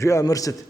Rüya Mürsit.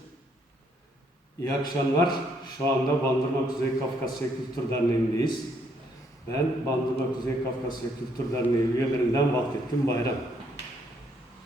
İyi akşamlar. Şu anda Bandırma Kuzey Kafkasya Kültür Derneği'ndeyiz. Ben Bandırma Kuzey Kafkasya Kültür Derneği üyelerinden Vahdettin Bayram.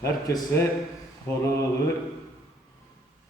Herkese koronalı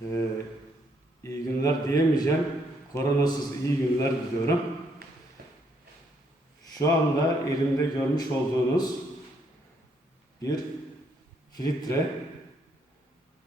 e, iyi günler diyemeyeceğim. Koronasız iyi günler diliyorum. Şu anda elimde görmüş olduğunuz bir filtre.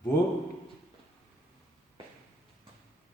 Bu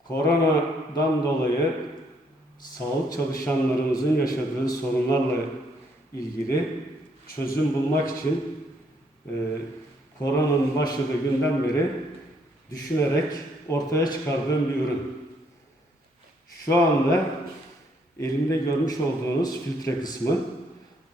Koronadan dolayı sağlık çalışanlarımızın yaşadığı sorunlarla ilgili çözüm bulmak için e, koronanın başladığı günden beri düşünerek ortaya çıkardığım bir ürün. Şu anda elimde görmüş olduğunuz filtre kısmı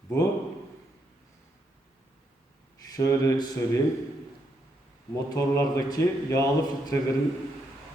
bu. Şöyle söyleyeyim. Motorlardaki yağlı filtrelerin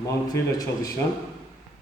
mantığıyla çalışan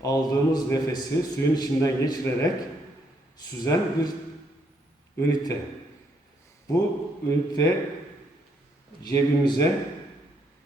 aldığımız nefesi suyun içinden geçirerek süzen bir ünite. Bu ünite cebimize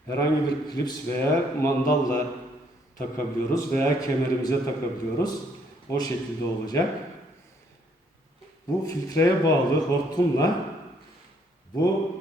herhangi bir klips veya mandalla takabiliyoruz veya kemerimize takabiliyoruz. O şekilde olacak. Bu filtreye bağlı hortumla bu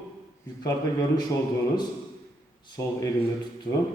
yukarıda görmüş olduğunuz sol elimle tuttuğum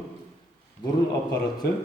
burun aparatı.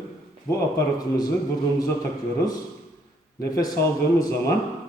Bu aparatımızı burnumuza takıyoruz. Nefes aldığımız zaman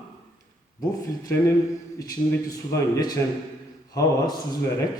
bu filtrenin içindeki sudan geçen hava süzülerek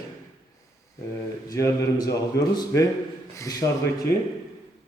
e, ciğerlerimize alıyoruz ve dışarıdaki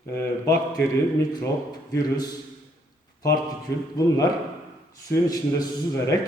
e, bakteri, mikrop, virüs, partikül bunlar suyun içinde süzülerek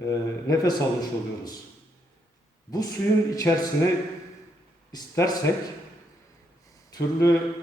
e, nefes almış oluyoruz. Bu suyun içerisine istersek türlü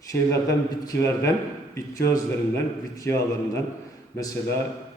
şeylerden, bitkilerden, bitki özlerinden, bitki yağlarından mesela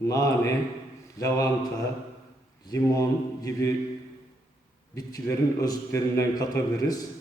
nane, lavanta, limon gibi bitkilerin özlerinden katabiliriz.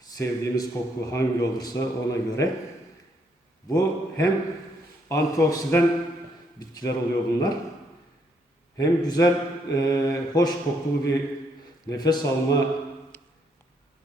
Sevdiğiniz koku hangi olursa ona göre. Bu hem antioksidan bitkiler oluyor bunlar. Hem güzel, e, hoş kokulu bir nefes alma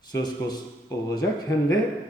söz konusu olacak hem de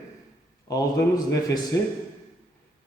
aldığımız nefesi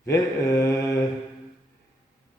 ve eee,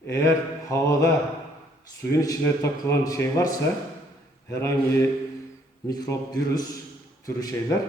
eğer havada suyun içine takılan şey varsa herhangi mikrop, virüs türü şeyler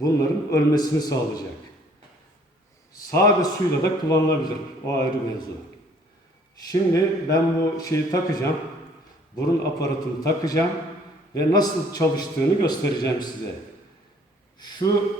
bunların ölmesini sağlayacak. Sade suyla da kullanılabilir. O ayrı mevzu. Şimdi ben bu şeyi takacağım. Burun aparatını takacağım ve nasıl çalıştığını göstereceğim size. Şu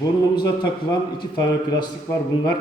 burnumuza takılan iki tane plastik var. Bunlar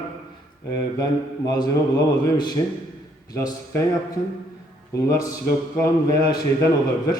e, ben malzeme bulamadığım için plastikten yaptım. Bunlar silikon veya şeyden olabilir.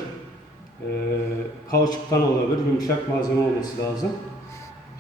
E, kauçuktan olabilir. Yumuşak malzeme olması lazım.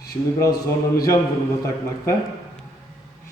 Şimdi biraz zorlanacağım burnuma takmakta.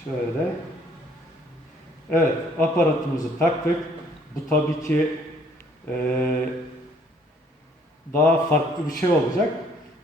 Şöyle. Evet, aparatımızı taktık. Bu tabii ki e, daha farklı bir şey olacak.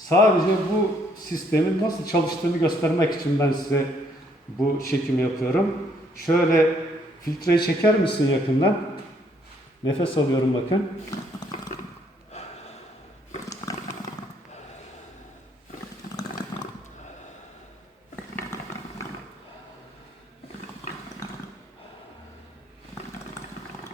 Sadece bu sistemin nasıl çalıştığını göstermek için ben size bu çekimi yapıyorum. Şöyle filtreyi çeker misin yakından? Nefes alıyorum bakın.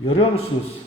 Görüyor musunuz?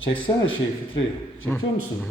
Çeksene şey filtreyi. Çekiyor musun?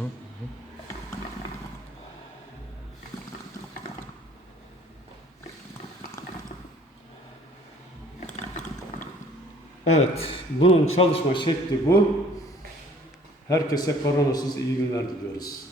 Evet, bunun çalışma şekli bu. Herkese koronasız iyi günler diliyoruz.